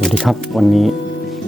สวัสดีครับ วันนี้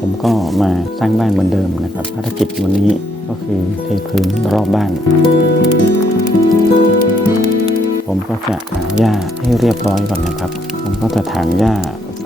ผมก็มาสร้างบ้านเหมือนเดิมนะครับภารกิจวันนี้ก็คือเทพื้นรอบบ้าน ผมก็จะถางหญ้าให้เรียบร้อยก่อนนะครับ ผมก็จะถางหญ้า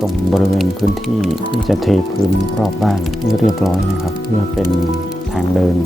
ตรงบริเวณพื้นที่ที่จะเทพื้นรอบบ้านให้เรียบร้อยนะครับ เพื่อเป็นทางเดิน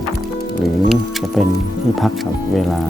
หรือจะเป็นที่พักครับเวลา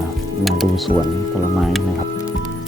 มาดูสวนผลไม้นะครับ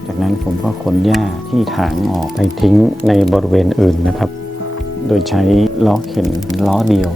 จากนั้นผมก็ขนหญ้าที่ถางออกไปทิ้งในบริเวณอื่นนะครับ โดยใช้ล้อเข็นล้อเดียว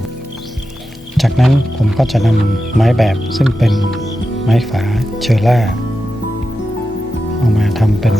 จากนั้นผมก็จะนำไม้แบบซึ่งเป็นไม้ฝาเชอร่าเอามาทำเป็น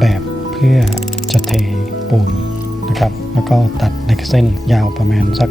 แบบเพื่อจะเทปูนนะครับ แล้วก็ตัดเหล็กเส้นยาวประมาณสัก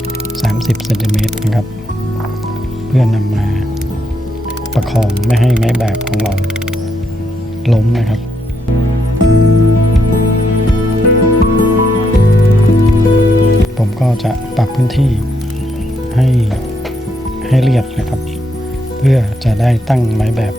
30เซนติเมตรนะครับ เพื่อนำมาประคองไม่ให้ไม้แบบของเราล้มนะครับ ผมก็จะปรับพื้นที่ให้ให้เรียบนะครับ เพื่อจะได้ตั้งไม้แบบ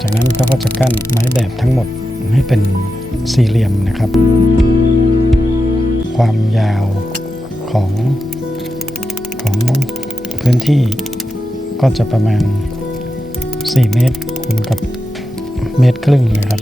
จากนั้นก็จะกั้นไม้แบบทั้งหมดให้เป็นสี่เหลี่ยมนะครับ ความยาวของของพื้นที่ก็จะประมาณ 4 เมตรคูณกับเมตรครึ่งนะครับ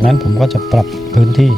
จากนั้นผมก็จะปรับพื้นที่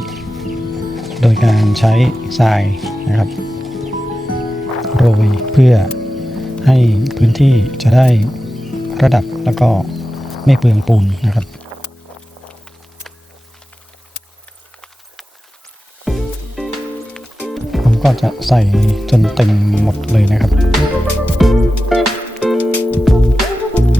โดยการใช้ทรายนะครับ โรยเพื่อให้พื้นที่จะได้ระดับแล้วก็ไม่เปลืองปูนนะครับผมก็จะใส่จนเต็มหมดเลยนะครับ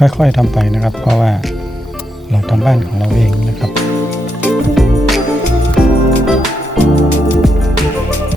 ค่อยๆทำไปนะครับ เพราะว่าเราทำบ้านของเราเองนะครับ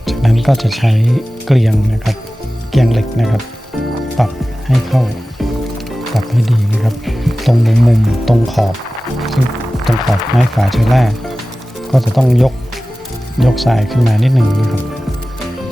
จากนั้นก็จะใช้เกลียงนะครับ เกลียงเหล็กนะครับปรับให้เข้าปรับให้ดีนะครับ ตรงมุมมุมตรงขอบซึ่งตรงขอบไม้ฝาเชอร่าก็จะต้องยกยกทรายขึ้นมานิดหนึ่งนะครับ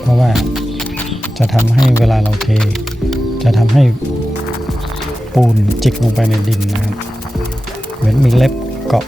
เพราะว่าจะทำให้เวลาเราเท จะทำให้ ปูนจิกลงไปในดินนะครับเหมือนมีเล็บเกาะ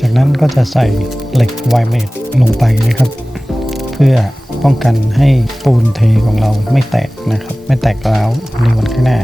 จากนั้นก็จะใส่เหล็กไวเมดลงไปนะครับ เพื่อป้องกันให้ปูนเทของเราไม่แตกนะครับ ไม่แตกร้าวในวันข้างหน้า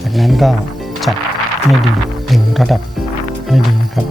จากนั้นก็จัดให้ดีถึงระดับ ให้ดีนะครับ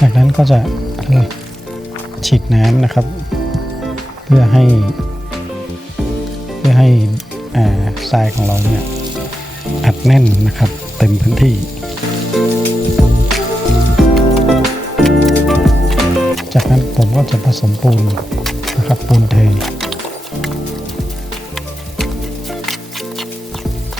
จากนั้นก็จะฉีดน้ำนะครับ เพื่อให้ เพื่อให้ทรายของเราเนี่ยอัดแน่นนะครับ เต็มพื้นที่ จากนั้นผมก็จะผสมปูนนะครับปูนเท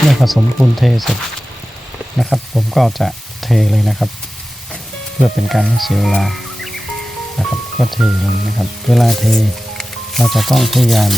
เมื่อผสมปูนเทเสร็จ นะครับ ผมก็จะเทเลยนะครับ เพื่อเป็นการไม่เสียเวลานะครับ ก็เทเลยนะครับ เวลาเทเราจะต้องพยายาม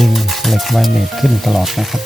ดึงเหล็กไวเมดขึ้นตลอดนะครับ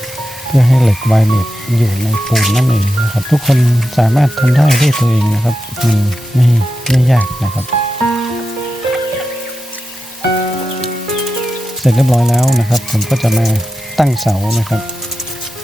เพื่อให้เหล็กไวเมดอยู่ในปูนนั่นเองนะครับ ทุกคนสามารถทำได้ด้วยตัวเองนะครับมันไม่ไม่ยากนะครับ เสร็จเรียบร้อยแล้วนะครับ ผมก็จะมาตั้งเสานะครับ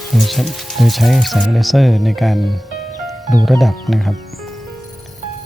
โดยใช้โดยใช้แสงเลเซอร์ในการ ดูระดับนะครับ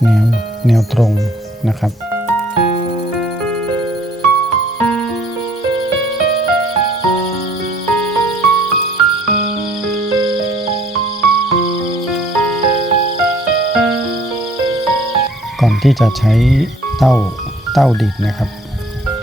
แนวแนวตรงนะครับก่อนที่จะใช้เต้าเต้าดีดนะครับ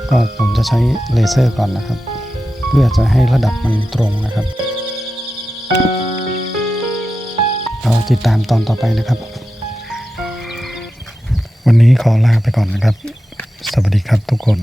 ก็ผมจะใช้เลเซอร์ก่อนนะครับ เพื่อจะให้ระดับมันตรงนะครับ ติดตามตอนต่อไปนะครับ วันนี้ขอลาไปก่อนนะครับ สวัสดีครับทุกคน